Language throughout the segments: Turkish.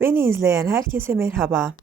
Beni izleyen herkese merhaba.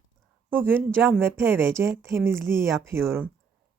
Bugün cam ve PVC temizliği yapıyorum.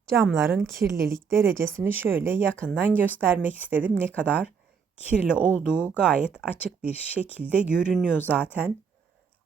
Camların kirlilik derecesini şöyle yakından göstermek istedim. Ne kadar kirli olduğu gayet açık bir şekilde görünüyor zaten.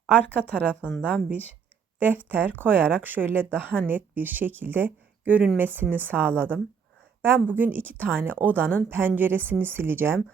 Arka tarafından bir defter koyarak şöyle daha net bir şekilde görünmesini sağladım. Ben bugün iki tane odanın penceresini sileceğim.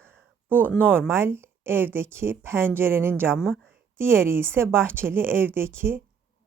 Bu normal evdeki pencerenin camı. Diğeri ise bahçeli evdeki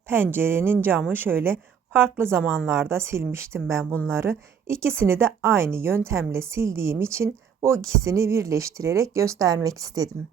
pencerenin camı şöyle farklı zamanlarda silmiştim ben bunları. İkisini de aynı yöntemle sildiğim için bu ikisini birleştirerek göstermek istedim.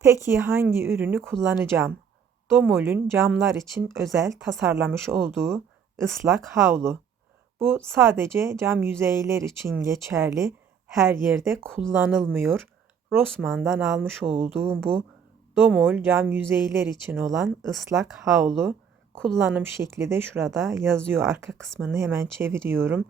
Peki hangi ürünü kullanacağım? Domol'ün camlar için özel tasarlamış olduğu ıslak havlu. Bu sadece cam yüzeyler için geçerli. Her yerde kullanılmıyor. Rossmann'dan almış olduğum bu Domol cam yüzeyler için olan ıslak havlu kullanım şekli de şurada yazıyor. Arka kısmını hemen çeviriyorum.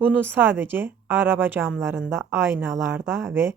Bunu sadece araba camlarında, aynalarda ve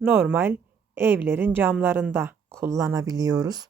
normal evlerin camlarında kullanabiliyoruz.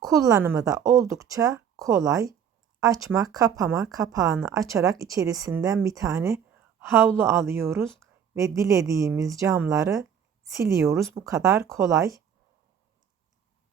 Kullanımı da oldukça kolay. Açma, kapama, kapağını açarak içerisinden bir tane havlu alıyoruz ve dilediğimiz camları siliyoruz. Bu kadar kolay.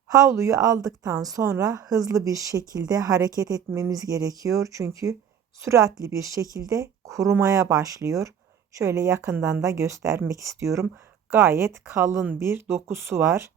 Havluyu aldıktan sonra hızlı bir şekilde hareket etmemiz gerekiyor. Çünkü süratli bir şekilde kurumaya başlıyor. Şöyle yakından da göstermek istiyorum. Gayet kalın bir dokusu var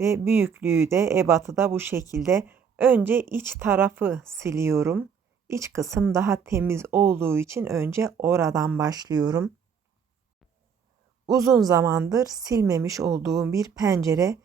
ve büyüklüğü de ebatı da bu şekilde. Önce iç tarafı siliyorum. İç kısım daha temiz olduğu için önce oradan başlıyorum. Uzun zamandır silmemiş olduğum bir pencere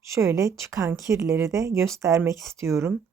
şöyle çıkan kirleri de göstermek istiyorum.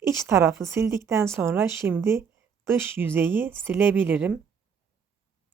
İç tarafı sildikten sonra şimdi dış yüzeyi silebilirim.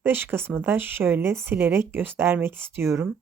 Dış kısmı da şöyle silerek göstermek istiyorum.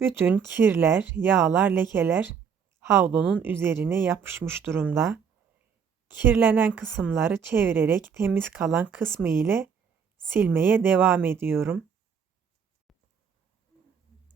Bütün kirler, yağlar, lekeler havlunun üzerine yapışmış durumda. Kirlenen kısımları çevirerek temiz kalan kısmı ile silmeye devam ediyorum.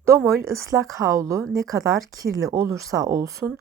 Domol ıslak havlu ne kadar kirli olursa olsun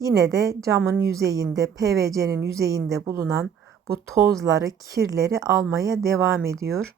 yine de camın yüzeyinde, PVC'nin yüzeyinde bulunan bu tozları, kirleri almaya devam ediyor.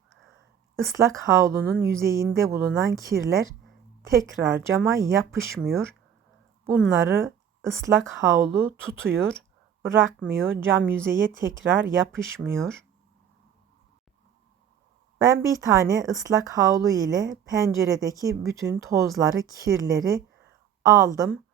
Islak havlunun yüzeyinde bulunan kirler tekrar cama yapışmıyor. Bunları ıslak havlu tutuyor, bırakmıyor, cam yüzeye tekrar yapışmıyor. Ben bir tane ıslak havlu ile penceredeki bütün tozları, kirleri aldım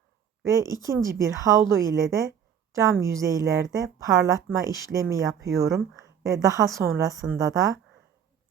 ve ikinci bir havlu ile de cam yüzeylerde parlatma işlemi yapıyorum ve daha sonrasında da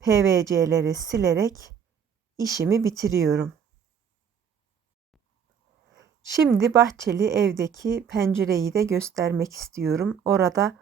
PVC'leri silerek işimi bitiriyorum. Şimdi bahçeli evdeki pencereyi de göstermek istiyorum. Orada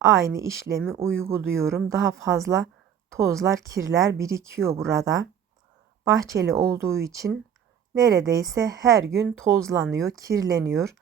aynı işlemi uyguluyorum. Daha fazla tozlar, kirler birikiyor burada. Bahçeli olduğu için neredeyse her gün tozlanıyor, kirleniyor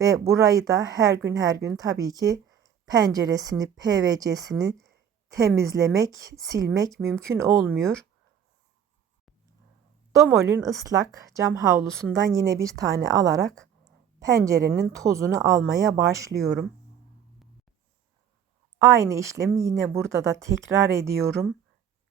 ve burayı da her gün her gün tabii ki penceresini, PVC'sini temizlemek, silmek mümkün olmuyor. Domol'ün ıslak cam havlusundan yine bir tane alarak pencerenin tozunu almaya başlıyorum. Aynı işlemi yine burada da tekrar ediyorum.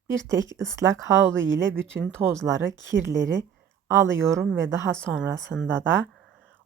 Bir tek ıslak havlu ile bütün tozları, kirleri alıyorum ve daha sonrasında da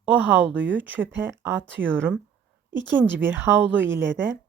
o havluyu çöpe atıyorum. İkinci bir havlu ile de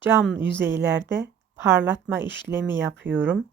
cam yüzeylerde parlatma işlemi yapıyorum.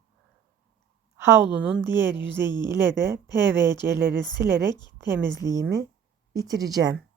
Havlunun diğer yüzeyi ile de PVC'leri silerek temizliğimi bitireceğim.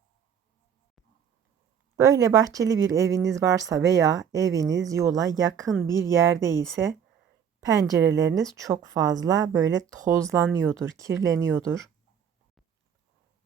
Böyle bahçeli bir eviniz varsa veya eviniz yola yakın bir yerde ise pencereleriniz çok fazla böyle tozlanıyordur, kirleniyordur.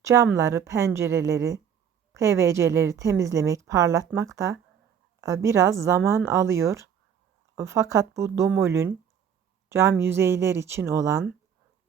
Camları, pencereleri, PVC'leri temizlemek, parlatmak da e, biraz zaman alıyor. Fakat bu domolün cam yüzeyler için olan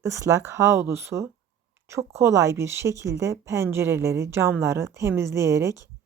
ıslak havlusu çok kolay bir şekilde pencereleri, camları temizleyerek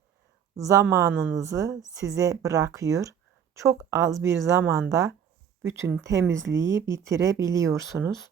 zamanınızı size bırakıyor. Çok az bir zamanda bütün temizliği bitirebiliyorsunuz.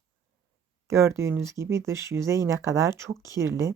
Gördüğünüz gibi dış yüzey ne kadar çok kirli.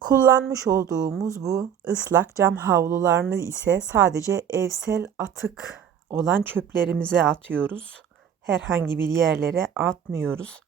Kullanmış olduğumuz bu ıslak cam havlularını ise sadece evsel atık olan çöplerimize atıyoruz. Herhangi bir yerlere atmıyoruz.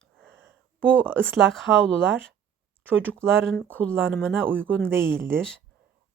Bu ıslak havlular çocukların kullanımına uygun değildir.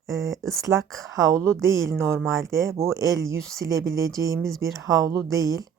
Ee, ıslak havlu değil normalde. Bu el yüz silebileceğimiz bir havlu değil.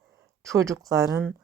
Çocukların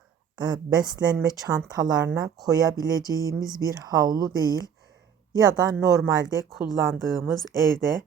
e, beslenme çantalarına koyabileceğimiz bir havlu değil ya da normalde kullandığımız evde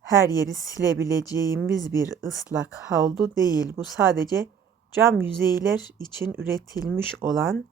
her yeri silebileceğimiz bir ıslak havlu değil. Bu sadece cam yüzeyler için üretilmiş olan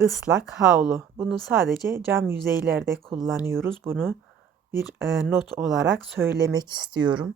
ıslak havlu. Bunu sadece cam yüzeylerde kullanıyoruz. Bunu bir e, not olarak söylemek istiyorum.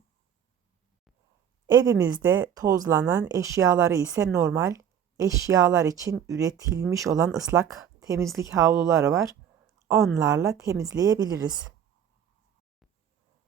Evimizde tozlanan eşyaları ise normal eşyalar için üretilmiş olan ıslak temizlik havluları var. Onlarla temizleyebiliriz.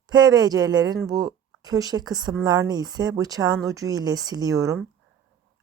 PVC'lerin bu köşe kısımlarını ise bıçağın ucu ile siliyorum.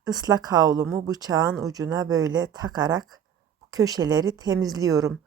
Islak havlumu bıçağın ucuna böyle takarak köşeleri temizliyorum.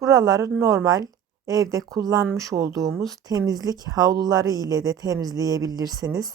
Buraları normal evde kullanmış olduğumuz temizlik havluları ile de temizleyebilirsiniz.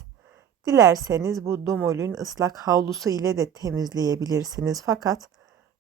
Dilerseniz bu domolün ıslak havlusu ile de temizleyebilirsiniz. Fakat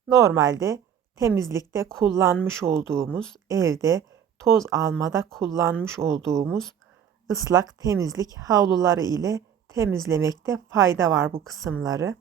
normalde temizlikte kullanmış olduğumuz evde toz almada kullanmış olduğumuz ıslak temizlik havluları ile temizlemekte fayda var bu kısımları.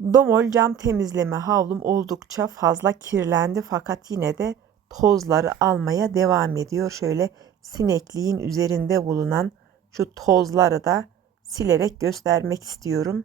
Domol cam temizleme havlum oldukça fazla kirlendi fakat yine de tozları almaya devam ediyor. Şöyle sinekliğin üzerinde bulunan şu tozları da silerek göstermek istiyorum.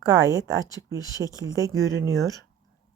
Gayet açık bir şekilde görünüyor.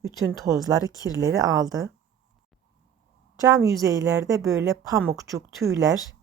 Bütün tozları, kirleri aldı. Cam yüzeylerde böyle pamukçuk tüyler,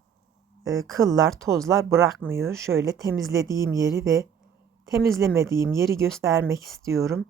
e, kıllar, tozlar bırakmıyor. Şöyle temizlediğim yeri ve temizlemediğim yeri göstermek istiyorum.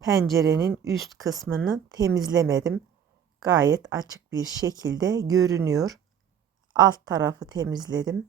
Pencerenin üst kısmını temizlemedim. Gayet açık bir şekilde görünüyor. Alt tarafı temizledim.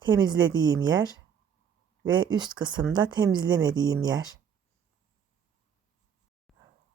Temizlediğim yer ve üst kısımda temizlemediğim yer.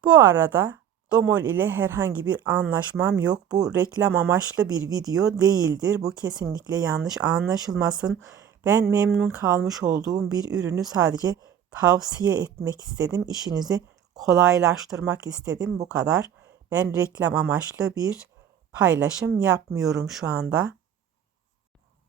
Bu arada Domol ile herhangi bir anlaşmam yok. Bu reklam amaçlı bir video değildir. Bu kesinlikle yanlış anlaşılmasın. Ben memnun kalmış olduğum bir ürünü sadece tavsiye etmek istedim. İşinizi kolaylaştırmak istedim. Bu kadar. Ben reklam amaçlı bir paylaşım yapmıyorum şu anda.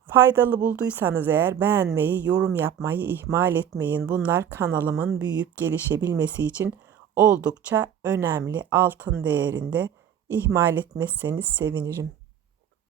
Faydalı bulduysanız eğer beğenmeyi, yorum yapmayı ihmal etmeyin. Bunlar kanalımın büyüyüp gelişebilmesi için oldukça önemli, altın değerinde. İhmal etmezseniz sevinirim.